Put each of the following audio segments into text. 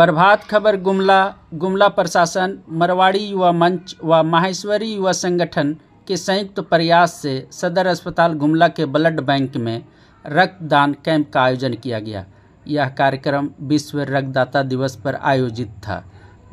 प्रभात खबर, गुमला गुमला प्रशासन, मरवाड़ी युवा मंच व माहेश्वरी युवा संगठन के संयुक्त प्रयास से सदर अस्पताल गुमला के ब्लड बैंक में रक्तदान कैंप का आयोजन किया गया। यह कार्यक्रम विश्व रक्तदाता दिवस पर आयोजित था।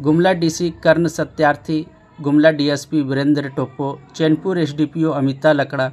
Gumla DC Karn Satyarthi, Gumla DSP Virendra Toppo Chainpur SDPO Amita Lakra,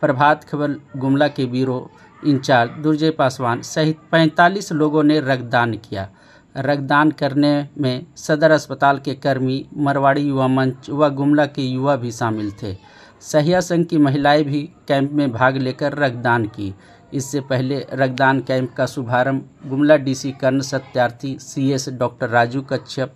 Prabhat Khabar, Gumla के ब्यूरो इंचार्ज दुर्जय पासवान सहित 45 लोगों ने रक्तदान किया। रक्तदान करने में सदर अस्पताल के कर्मी, मरवाड़ी युवा मंच व गुमला के युवा भी शामिल थे। सहिया संघ की महिलाएँ भी कैंप में भाग लेकर रक्तदान की। इससे पहले रक्तदान कैंप का शुभारंभ Gumla DC Karn Satyarthi CS doctor Raju Kachhap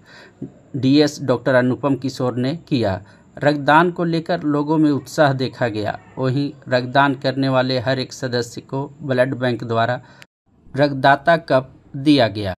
DS doctor Anupam Kishore ने किया। रक्तदान को लेकर लोगों में उत्साह देखा गया। वहीं रक्तदान करने वाले हर एक सदस्य को ब्लड बैंक द्वारा रक्तदाता कप दिया गया।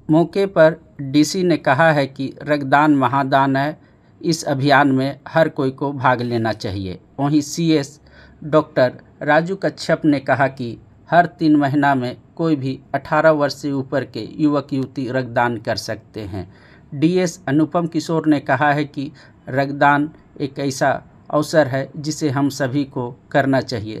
मौके पर डीसी ने कहा है कि रक्तदान महादान है। इस अभियान में हर कोई को भाग लेना चाहिए। वहीं सीएस डॉक्टर राजू कच्छप ने कहा कि हर तीन महीना में कोई भी 18 वर्ष से ऊपर के युवक, युवती रक्तदान कर सकते हैं। डीएस अनुपम किशोर ने कहा है कि रक्तदान एक ऐसा अवसर है जिसे हम सभी को करना चाहिए।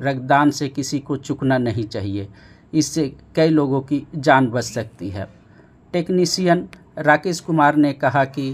रक्तदान से किसी को चुकना नहीं चाहिए। इससे कई लोगों की जान बच सकती है। टेक्नीशियन राकेश कुमार ने कहा कि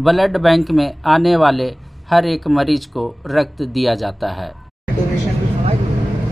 ब्लड बैंक में आने वाले हर एक मरीज़ को रक्त दिया जाता है।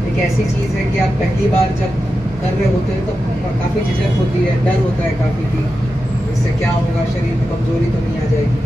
एक ऐसी चीज़ है कि आप पहली बार जब कर रहे होते हैं तो काफ़ी झिझक होती है, डर होता है काफ़ी कि इससे क्या होगा, शरीर में कमज़ोरी तो नहीं आ जाएगी।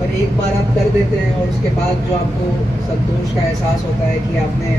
पर एक बार आप कर देते हैं और उसके बाद जो आपको संतोष का एहसास होता है कि आपने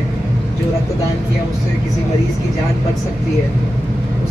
जो रक्तदान किया, उससे किसी मरीज़ की जान बच सकती है।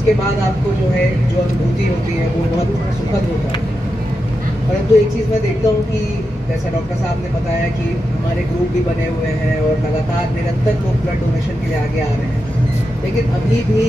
उसके बाद आपको जो है, जो अनुभूति होती है, वो बहुत सुखद होता है। परंतु एक चीज़ मैं देखता हूँ कि जैसा डॉक्टर साहब ने बताया कि हमारे ग्रुप भी बने हुए हैं और लगातार निरंतर लोग ब्लड डोनेशन के लिए आगे आ रहे हैं। लेकिन अभी भी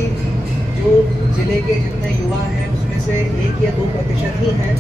जो ज़िले के जितने युवा हैं, उसमें से एक या दो प्रतिशत ही हैं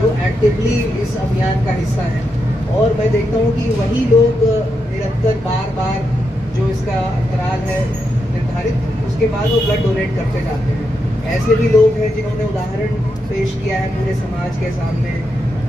जो एक्टिवली इस अभियान का हिस्सा हैं। और मैं देखता हूँ कि वही लोग निरंतर बार बार जो इसका अंतराल है, निर्धारित उसके बाद वो ब्लड डोनेट करते जाते हैं। ऐसे भी लोग हैं जिन्होंने उदाहरण पेश किया है पूरे समाज के सामने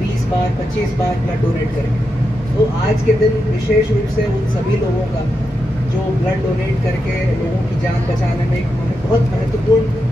20 बार 25 बार ब्लड डोनेट करके। तो आज के दिन विशेष रूप से उन सभी लोगों का, जो ब्लड डोनेट करके लोगों की जान बचाने में एक बहुत महत्वपूर्ण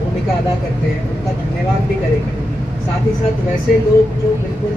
भूमिका अदा करते हैं, उनका धन्यवाद भी करेंगे। साथ ही साथ वैसे लोग जो बिल्कुल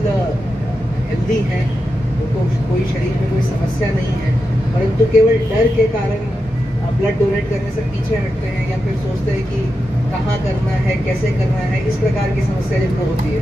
हेल्दी हैं, उनको कोई शरीर में कोई समस्या नहीं है, परंतु केवल डर के कारण ब्लड डोनेट करने से पीछे हटते हैं या फिर सोचते हैं कि कहाँ करना है, कैसे करना है, इस प्रकार की समस्या जिनको होती है।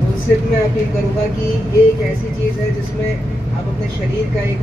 तो सिर्फ़ मैं अपील करूँगा कि ये एक ऐसी चीज़ है जिसमें आप अपने शरीर का एक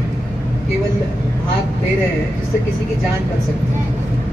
केवल भाग दे रहे हैं, जिससे किसी की जान बच सकती है।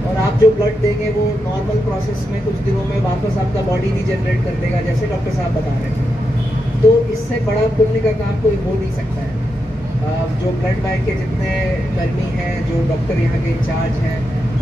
और आप जो ब्लड देंगे वो नॉर्मल प्रोसेस में कुछ दिनों में वापस आपका बॉडी रीजनरेट कर देगा, जैसे डॉक्टर साहब बता रहे थे तो इससे बड़ा पुण्य का काम कोई हो नहीं सकता है। जो ब्लड बैंक के जितने कर्मी हैं, जो डॉक्टर यहाँ के इंचार्ज हैं,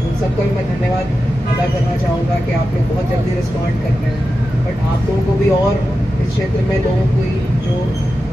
उन सबका भी मैं धन्यवाद अदा करना चाहूँगा कि आप लोग बहुत जल्दी रिस्पॉन्ड कर रहे हैं। बट आप लोगों को भी और इस क्षेत्र में लोगों की जो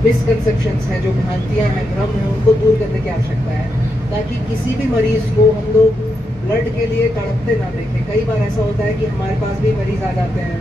मिसकनसेप्शन हैं, जो भ्रांतियाँ हैं, भ्रम हैं, उनको दूर करने की आवश्यकता है। ताकि किसी भी मरीज़ को हम लोग ब्लड के लिए तड़पते ना देखें। कई बार ऐसा होता है कि हमारे पास भी मरीज़ आ जाते हैं,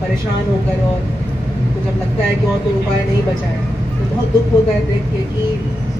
परेशान होकर और उनको जब लगता है कि और कोई उपाय नहीं बचा है। तो बहुत दुख होता है देख के कि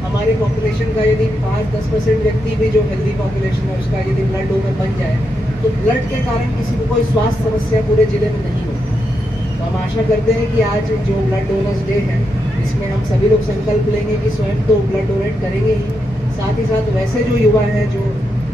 हमारे पॉपुलेशन का यदि पाँच, दस परसेंट व्यक्ति भी जो हेल्दी पॉपुलेशन है, उसका यदि ब्लड डोनर बन जाए तो ब्लड के कारण किसी को कोई स्वास्थ्य समस्या पूरे ज़िले में नहीं होती। तो हम आशा करते हैं कि आज जो ब्लड डोनर्स डे है, इसमें हम सभी लोग संकल्प लेंगे कि स्वयं तो ब्लड डोनेट करेंगे ही। साथ ही साथ वैसे जो युवा हैं, जो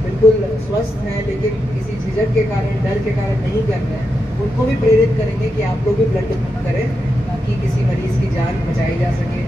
बिल्कुल स्वस्थ हैं, लेकिन किसी झिझक के कारण, डर के कारण नहीं कर रहे हैं, उनको भी प्रेरित करेंगे कि आप लोग भी ब्लड डोनेट करें। ताकि किसी मरीज़ की जान बचाई जा सके।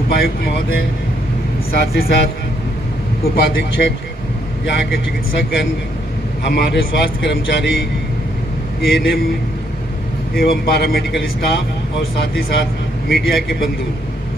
उपायुक्त महोदय, साथ ही साथ उपाधीक्षक, यहाँ के चिकित्सकगण, हमारे स्वास्थ्य कर्मचारी एएनएम एवं पैरामेडिकल स्टाफ और साथ ही साथ मीडिया के बंधु,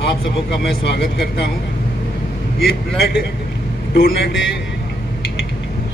आप सबों का मैं स्वागत करता हूँ। ये ब्लड डोनर डे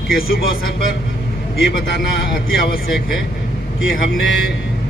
के शुभ अवसर पर ये बताना अति आवश्यक है कि हमने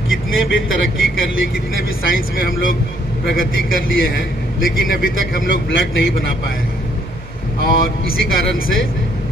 कितने भी तरक्की कर ली, कितने भी साइंस में हम लोग प्रगति कर लिए हैं, लेकिन अभी तक हम लोग ब्लड नहीं बना पाए हैं। और इसी कारण से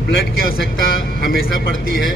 ब्लड की आवश्यकता हमेशा पड़ती है।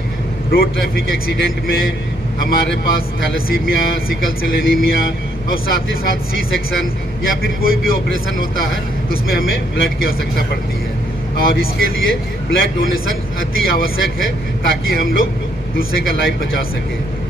रोड ट्रैफ़िक एक्सीडेंट में हमारे पास थैलेसीमिया सिकल सेलेनीमिया और साथ ही साथ सी सेक्शन या फिर कोई भी ऑपरेशन होता है, उसमें हमें ब्लड की आवश्यकता पड़ती है। और इसके लिए ब्लड डोनेशन अति आवश्यक है, ताकि हम लोग दूसरे का लाइफ बचा सके।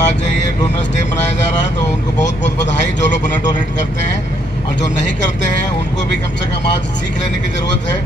आज ये डोनर्स डे मनाया जा रहा है तो उनको बहुत बहुत बधाई, जो लोग ब्लड डोनेट करते हैं और जो नहीं करते हैं, उनको भी कम से कम आज सीख लेने की ज़रूरत है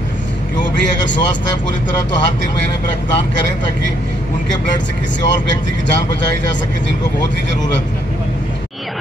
कि वो भी अगर स्वस्थ है पूरी तरह तो हर तीन महीने में रक्तदान करें ताकि उनके ब्लड से किसी और व्यक्ति की जान बचाई जा सके, जिनको बहुत ही ज़रूरत है।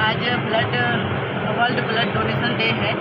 आज blood world blood donation day है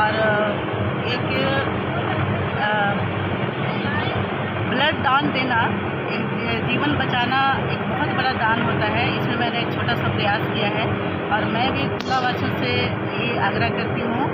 और, एक ब्लड दान देना जीवन बचाना एक बहुत बड़ा दान होता है इसमें मैंने एक छोटा सा प्रयास किया है। और मैं भी खुलावासियों से ये आग्रह करती हूँ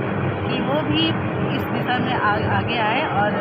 कि वो भी इस दिशा में आ, आगे आए और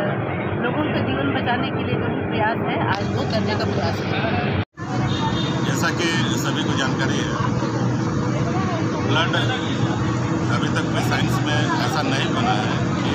लोगों का जीवन बचाने के लिए जो भी प्रयास है आज वो करने का प्रयास करें जैसा कि सभी को जानकारी है ब्लड अभी तक कोई साइंस में ऐसा नहीं बना है कि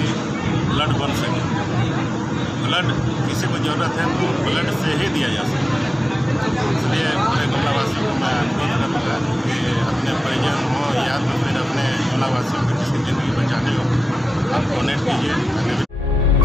ब्लड बन सके। ब्लड किसी को ज़रूरत है तो ब्लड से ही दिया जा सकता है। इसलिए पूरे गोलावासियों को मैं अनुरोध करूँगा कि अपने परिजन हो या तो फिर अपने गोलावासियों को जिसकी ज़िंदगी बचानी हो, आप डोनेट कीजिए।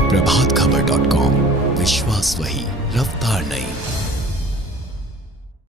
प्रभात खबर डॉट कॉम विश्वास वही, रफ्तार नहीं